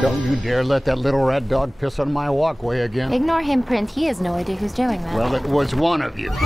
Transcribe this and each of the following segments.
Don't you dare let that little rat dog piss on my walkway again. Ignore him, Prince. He has no idea who's doing that. Well, it was one of you. Get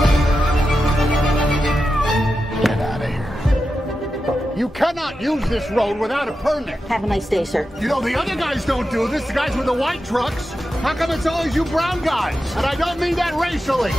out of here. You cannot use this road without a permit. Have a nice day, sir. You know, the other guys don't do this, the guys with the white trucks. How come it's always you brown guys? And I don't mean that racially.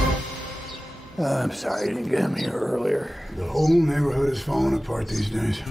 Uh, I'm sorry you didn't get him here earlier. The whole neighborhood is falling apart these days.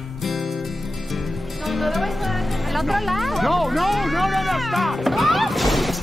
Al otro lado. No, no, no, no, no, stop!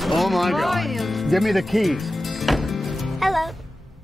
Oh my God. Give me the keys. Hello.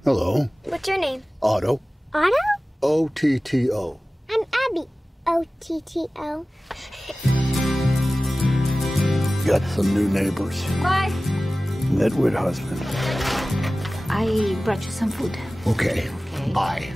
Hello. What's your name? Otto. Otto? O T T O. I'm Abby. O T T O. Got some new neighbors. Bye. Nitwit husband. I brought you some food. Okay. Bye.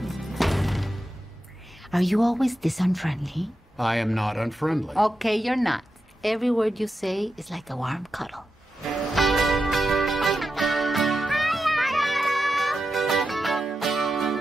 Are you always this unfriendly? I am not unfriendly. Okay, you're not. Every word you say is like a warm cuddle.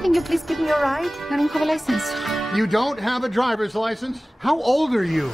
Can you please give me a ride? I don't have a license. You don't have a driver's license? How old are you?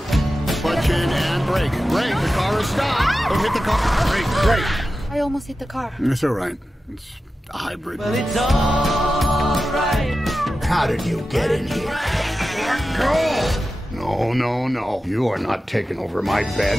Punch in and brake. Brake. The car is stopped. Don't hit the car. Brake. Brake. I almost hit the car. It's all right. It's a hybrid. Well, it's all right. How did you get in here? No, no, no. You are not taking over my bed.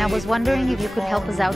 I was wondering if you could help us out.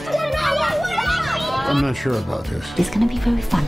I'm not sure about this. It's gonna be very fun.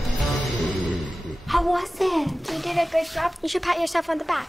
How was it? You did a good job. You should pat yourself on the back.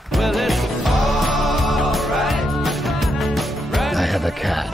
I have a cat.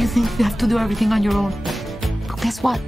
You think you have to do everything on your own? But guess what?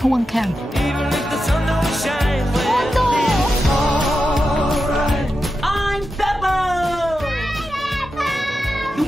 No one can.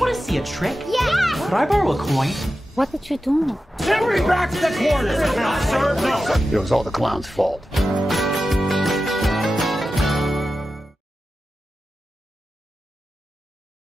Want to see a trick? Yeah. Could I borrow a coin? What did you do? Give me back to the quarters! No, sir, no. It was all the clown's fault.